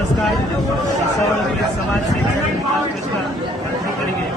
નમસ્કાર. સવર્ણપુરી સમાજ શૈક્ષણિક મંત્રી તરીકે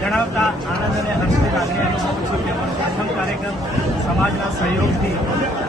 જણાવતા આનંદ અને હર્ષની લાગણી અનુભવું છું કે પ્રથમ કાર્યક્રમ સમાજના સહયોગથી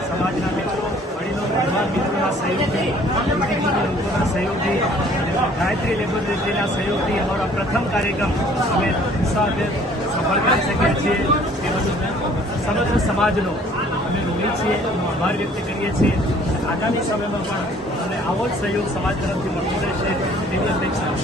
સમાજના મિત્રો, વડીલો યુવાન મિત્રોના સહયોગથી લોકોના સહયોગથી ગાયત્રી લેબોરેટરીના સહયોગથી અમારો પ્રથમ કાર્યક્રમ અમે સાથે સફળ કરી શકીએ છીએ. તે બધું સમગ્ર સમાજનો અમે રોગી છીએ. આભાર વ્યક્ત કરીએ છીએ. આગામી સમયમાં પણ અને આવો જ સહયોગ સમાજ તરફથી મળતો રહેશે તેવી અપેક્ષા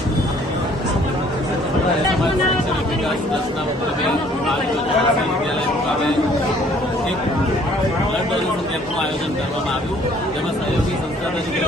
કેમ્પનું આયોજન કરવામાં આવ્યું જેમાં સહયોગી સંસ્થા તરીકે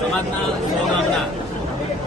સમાજના સૌ ગામના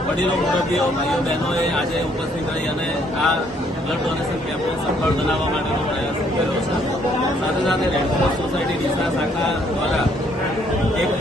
વડીલો મુરબીઓ ભાઈઓ, બહેનોએ આજે ઉપસ્થિત રહી અને આ બ્લડ ડોનેશન કેમ્પને સફળ બનાવવા માટેનો પ્રયાસ કર્યો છે. સાથે સાથે રેડક્રોસ સોસાયટી દિશા શાખા દ્વારા એક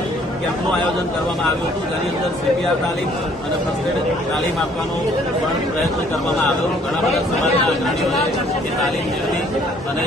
કેમ્પનું આયોજન કરવામાં આવ્યું હતું. જેની અંદર સીપીઆર તાલીમ અને ફર્સ્ટ એડ તાલીમ આપવાનો પણ પ્રયત્ન કરવામાં આવ્યો. ઘણા બધા સમાજના અગ્રણીઓએ તાલીમ મેળવી અને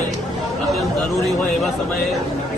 અત્યંત જરૂરી હોય એવા સમયે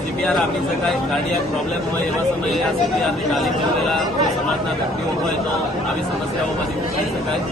સીપીઆર આપી શકાય કાર્ડિયાક પ્રોબ્લેમ હોય એવા સમયે આ સીપીઆરની તાલીમ મેળવેલા સમાજના વ્યક્તિઓ હોય તો આવી સમસ્યાઓમાંથી ઉકેલી શકાય.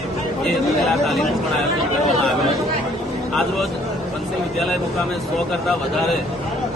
એ હેતુથી આ તાલીમનું પણ આયોજન કરવામાં આવ્યું હતું આજરોજ પંચસિંહ વિદ્યાલય મુકામે સો કરતાં વધારે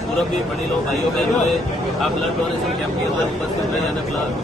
મુરબ્બી વડીલો ભાઈઓ બહેનોએ આ બ્લડ ડોનેશન કેમ્પની અંદર ઉપસ્થિત રહી અને બ્લડ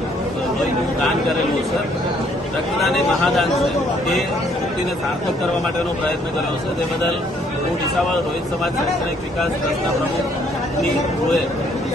લોહીનું દાન કરેલું છે. રક્તદાન મહાદાન છે. એ મુક્તિને સાર્થક કરવા માટેનો પ્રયત્ન કર્યો છે. તે બદલ હું ડીસાવાળ રોહિત સમાજ શૈક્ષણિક વિકાસ ટ્રસ્ટના પ્રમુખની ગૃહે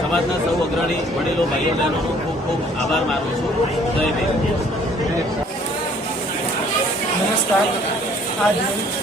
સમાજના સૌ અગ્રણી વડીલો, ભાઈઓ, બહેનોનો ખૂબ ખૂબ આભાર માનું છું. જય નમસ્કાર. આજ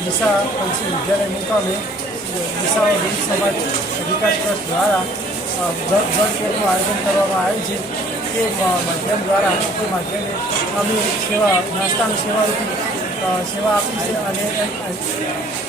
દિશા પંચી વિદ્યાલય મુકામે હિન્દ સમાજ વિકાસ ટ્રસ્ટ દ્વારા બ્લડ બ્લડ કેમ્પનું આયોજન કરવામાં આવ્યું છે. મ- માધ્યમ દ્વારા એ માધ્યમે અમે સેવા નાસ્તાની અ, સેવા આપી છે અને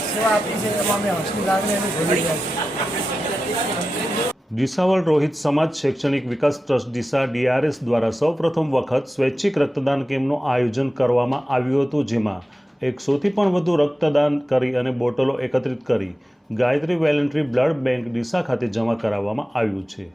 સેવા આપી છે એમાં અમે હસની લાગણી અનુભવી રહ્યા છીએ ડીસાવળ રોહિત સમાજ શૈક્ષણિક વિકાસ ટ્રસ્ટ ડીસા ડીઆરએસ દ્વારા સૌપ્રથમ વખત સ્વૈચ્છિક રક્તદાન કેમ્પનું આયોજન કરવામાં આવ્યું હતું જેમાં એકસોથી પણ વધુ રક્તદાન કરી અને બોટલો એકત્રિત કરી Gayatri voluntary blood bank Deesa ખાતે જમા કરાવવામાં આવ્યું છે.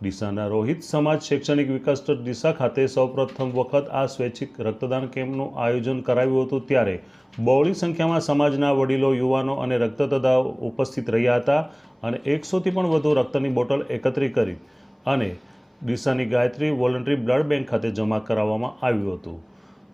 ડીસાના રોહિત સમાજ શૈક્ષણિક વિકાસ ટ્રસ્ટ ડીસા ખાતે સૌપ્રથમ વખત આ સ્વૈચ્છિક રક્તદાન કેમ્પનું આયોજન કરાવ્યું હતું ત્યારે બહોળી સંખ્યામાં સમાજના વડીલો, યુવાનો અને રક્તદાતાઓ ઉપસ્થિત રહ્યા હતા અને એકસોથી પણ વધુ રક્તની બોટલ એકત્રિત કરી અને ડીસાની ગાયત્રી વોલન્ટરી બ્લડ બેંક ખાતે જમા કરાવવામાં આવ્યું હતું.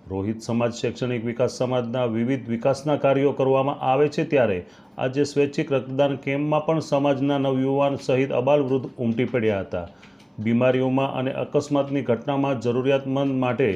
રોહિત સમાજ, શૈક્ષણિક વિકાસ સમાજના વિવિધ વિકાસના કાર્યો કરવામાં આવે છે ત્યારે આજે સ્વૈચ્છિક રક્તદાન કેમ્પમાં પણ સમાજના નવયુવાન સહિત અબાલવૃદ્ધ ઉમટી પડ્યા હતા. બીમારીઓમાં અને અકસ્માતની ઘટનામાં જરૂરિયાતમંદ માટે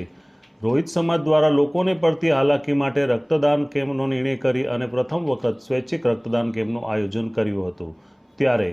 રોહિત સમાજ દ્વારા લોકોને પડતી હાલાકી માટે રક્તદાન કેમ્પનો નિર્ણય કરી અને પ્રથમ વખત સ્વૈચ્છિક રક્તદાન કેમ્પનું આયોજન કર્યું હતું. ત્યારે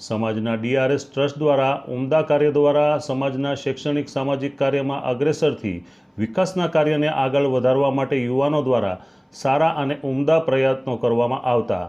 સમાજના ડીઆરએસ ટ્રસ્ટ દ્વારા ઉમદા કાર્ય દ્વારા સમાજના શૈક્ષણિક સામાજિક કાર્યમાં અગ્રેસરથી વિકાસના કાર્યને આગળ વધારવા માટે યુવાનો દ્વારા સારા અને ઉમદા પ્રયત્નો કરવામાં આવતા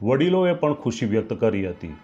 વડીલોએ પણ ખુશી વ્યક્ત કરી હતી.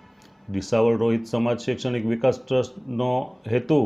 ડિસાવળ રોહિત સમાજ શૈક્ષણિક વિકાસ ટ્રસ્ટનો હેતુ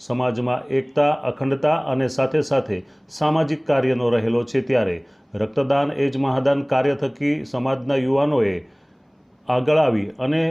સમાજમાં એકતા, અખંડતા અને સાથે સાથે સામાજિક કાર્યનો રહેલો છે ત્યારે રક્તદાન એ જ મહાદાન કાર્ય થકી સમાજના યુવાનોએ આગળ આવી અને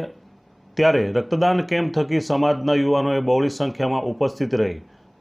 ત્યારે રક્તદાન કેમ્પ થકી સમાજના યુવાનોએ બહોળી સંખ્યામાં ઉપસ્થિત રહી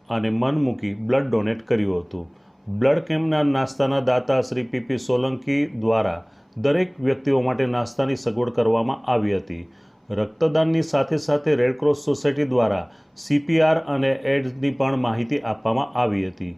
અને મન મૂકી બ્લડ ડોનેટ કર્યું હતું. બ્લડ કેમ્પના નાસ્તાના દાતા શ્રી પીપી સોલંકી દ્વારા દરેક વ્યક્તિઓ માટે નાસ્તાની સગવડ કરવામાં આવી હતી. રક્તદાનની સાથે સાથે રેડક્રોસ સોસાયટી દ્વારા સીપીઆર અને એડ્સની પણ માહિતી આપવામાં આવી હતી.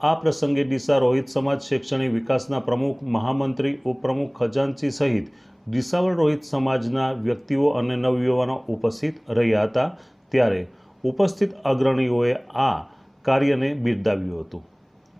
આ પ્રસંગે ડીસા રોહિત સમાજ શૈક્ષણિક વિકાસના પ્રમુખ, મહામંત્રી, ઉપપ્રમુખ ખજાનચી સહિત ડીસાવળ રોહિત સમાજના વ્યક્તિઓ અને નવયુવાનો ઉપસ્થિત રહ્યા હતા, ત્યારે ઉપસ્થિત અગ્રણીઓએ આ કાર્યને બિરદાવ્યું હતું.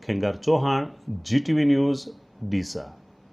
Khengar Chauhan GTV news, Deesa.